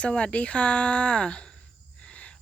สวัสดีค่ะ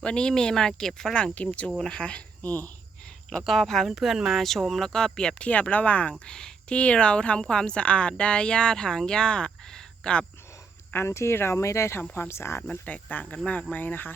วันนี้เมย์มาเก็บฝรั่งกิมจูนะคะ นี่ แล้วก็พาเพื่อนๆมาชม แล้วก็เปรียบเทียบระหว่าง ที่เราทำความสะอาดได้หญ้าถางหญ้า กับอันที่เราไม่ได้ทำความสะอาดมันแตกต่างกันมากไหมนะคะ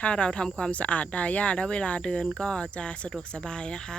ถ้าเราทำความสะอาดได้หญ้าแล้วเวลาเดินก็จะสะดวกสบายนะคะ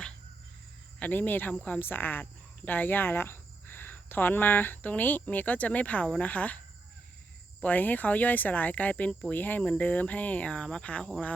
อันนี้เมย์ทำความสะอาดได้หญ้าแล้ว ถอนมาตรงนี้เมย์ก็จะไม่เผานะคะ ปล่อยให้เขาย่อยสลายกลายเป็นปุ๋ยให้เหมือนเดิมให้อ่ามะพร้าวของเรา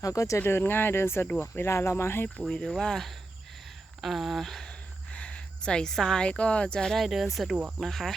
เราก็จะเดินง่ายเดินสะดวกเวลาเรามาให้ปุ๋ยหรือว่าอ่าใส่ทรายก็จะได้เดินสะดวกนะคะ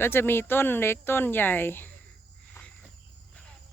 ก็จะมีต้นเล็กต้นใหญ่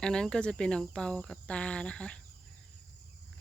อันนั้นก็จะเป็นหนังเปากับตานะคะ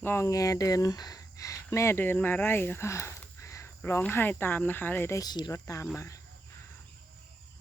งองแงเดิน แม่เดินมาไร่แล้วก็ ร้องไห้ตามนะคะ เลยได้ขี่รถตามมา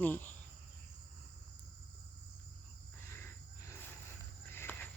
นี่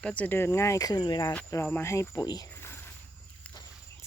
ก็จะเดินง่ายขึ้นเวลาเรามาให้ปุ๋ย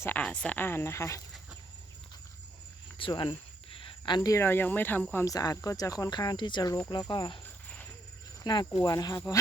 สะอาดสะอาดนะคะ ส่วนอันที่เรายังไม่ทำความสะอาดก็จะค่อนข้างที่จะรกแล้วก็น่ากลัวนะคะ เพราะ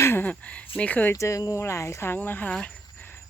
ไม่เคยเจองูหลายครั้งนะคะ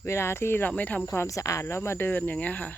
เวลาที่เราไม่ทำความสะอาดแล้วมาเดินอย่างเงี้ยค่ะ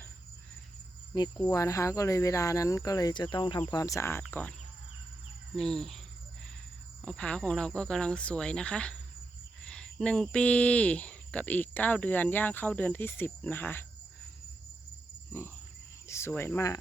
มีกลัวนะคะ ก็เลยเวลานั้นก็เลยจะต้องทำความสะอาดก่อน นี่มะพร้าวของเราก็กำลังสวยนะคะหนึ่งปีกับอีกเก้าเดือนย่างเข้าเดือนที่สิบนะคะนี่สวยมาก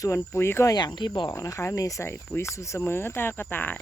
ส่วนปุ๋ยก็อย่างที่บอกนะคะ เมย์ใส่ปุ๋ยสูตรเสมอตากระต่าย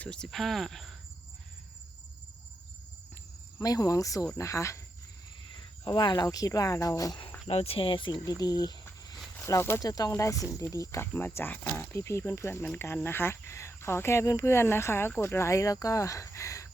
สูตรสิบห้าไม่หวงสูตรนะคะ เพราะว่าเราคิดว่าเรา เราแชร์สิ่งดีๆ เราก็จะต้องได้สิ่งดีๆ กลับมาจากพี่ๆเพื่อนๆเหมือนกันนะคะ ขอแค่เพื่อนๆนะคะ กดไลค์แล้วก็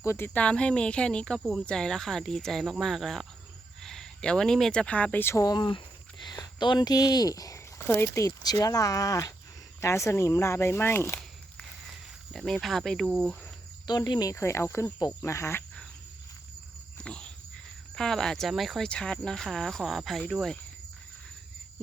กดติดตามให้เมย์แค่นี้ก็ภูมิใจแล้วค่ะดีใจมากๆแล้ว เดี๋ยววันนี้เมย์จะพาไปชม ต้นที่เคยติดเชื้อราราสนิมราใบไหม้เดี๋ยวเมย์พาไปดูต้นที่เมย์เคยเอาขึ้นปกนะคะ ภาพอาจจะไม่ค่อยชัดนะคะ ขออภัยด้วย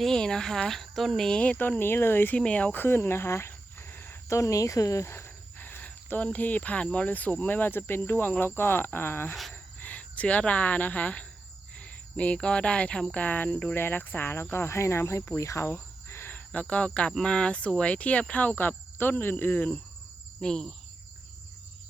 นี่นะคะ ต้นนี้ต้นนี้เลยที่แมวขึ้นนะคะ ต้นนี้คือ ต้นที่ผ่านมรสุมไม่ว่าจะเป็นด้วงแล้วก็เชื้อรานะคะเมย์ก็ได้ทำการดูแลรักษาแล้วก็ให้น้ำให้ปุ๋ยเขา แล้วก็กลับมาสวยเทียบเท่ากับต้นอื่นๆ นี่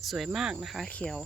สวยมากนะคะเขียว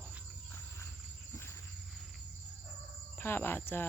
ภาพอาจจะ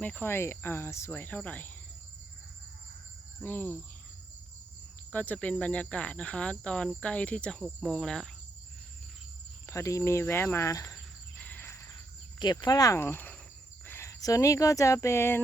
ไม่ค่อยอ่าสวยเท่าไหร่ นี่ ก็จะเป็นบรรยากาศนะคะ ตอนใกล้ที่จะหกโมงแล้ว พอดีมีแวะมา เก็บฝรั่ง ส่วนนี้ก็จะเป็น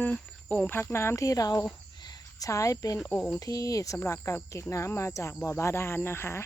โอ่งพักน้ำที่เราใช้เป็นโอ่งที่สำหรับกับเก็บน้ำมาจากบ่อบาดาลนนะคะ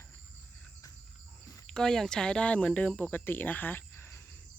ก็ยังใช้ได้เหมือนเดิมปกตินะคะ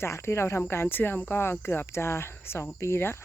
จากที่เราทำการเชื่อมก็เกือบจะสองปีแล้ว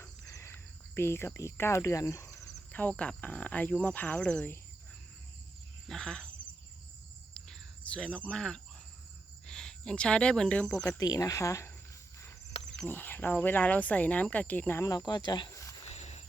ปีกับอีกเก้าเดือนเท่ากับอาอายุมะพร้าวเลยนะคะ สวยมากๆ ยังใช้ได้เหมือนเดิมปกตินะคะนี่เราเวลาเราใส่น้ำกะเกกน้ำเราก็จะ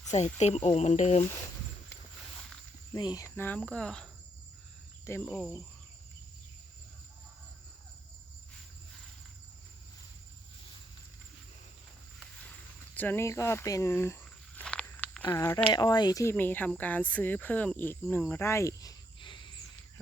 ใส่เต็มโอ่งเหมือนเดิม นี่น้ำก็เต็มโอ่ง ส่วนนี้ก็เป็นไร่อ้อยที่มีทำการซื้อเพิ่มอีกหนึ่งไร่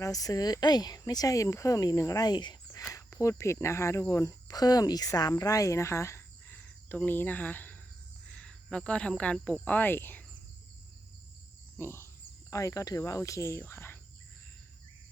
เราซื้อ เอ้ย ไม่ใช่เพิ่มอีกหนึ่งไร่ พูดผิดนะคะ ทุกคน เพิ่มอีกสามไร่นะคะ ตรงนี้นะคะ แล้วก็ทำการปลูกอ้อย นี่ อ้อยก็ถือว่าโอเคอยู่ค่ะ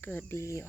เกิดดีอยู่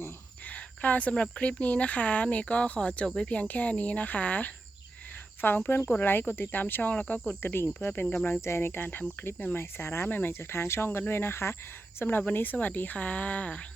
นี่ ค่ะสำหรับคลิปนี้นะคะ เมย์ก็ขอจบไว้เพียงแค่นี้นะคะฝากเพื่อนกดไลค์กดติดตามช่องแล้วก็กดกระดิ่ง เพื่อเป็นกำลังใจในการทำคลิปใหม่ๆ สาระใหม่ๆ จากทางช่องกันด้วยนะคะสำหรับวันนี้สวัสดีค่ะ